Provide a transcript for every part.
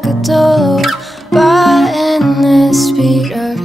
que todo va en espiral.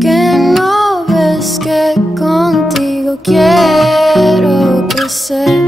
Que no ves que contigo quiero crecer.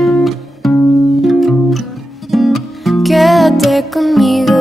Quédate conmigo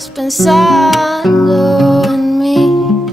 estás pensando en mí.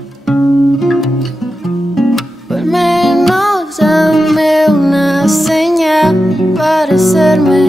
Al menos dame una señal para hacerme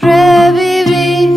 revivir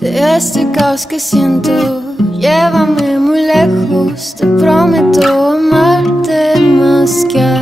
de este caos que siento. Llévame muy lejos, te prometo amarte más que a